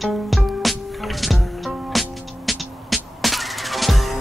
Thank you.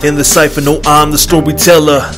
In the cipher, no, I'm the storyteller.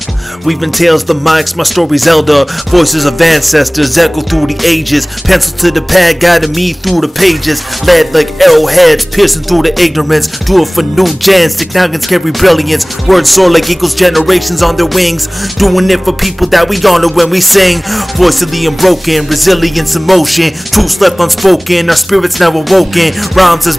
Weaving tales, the mics, my story's elder. Voices of ancestors echo through the ages. Pencil to the pad, guiding me through the pages. Led like arrowheads, piercing through the ignorance. Do it for new gens, stick noggins carry brilliance. Words soar like eagles, generations on their wings. Doing it for people that we honor when we sing. Voice of the unbroken, resilience in motion. Truths left unspoken, our spirits now awoken. Rhymes as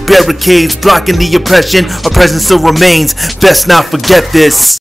barricades, blocking the oppression. Our presence still remains. Best not forget this.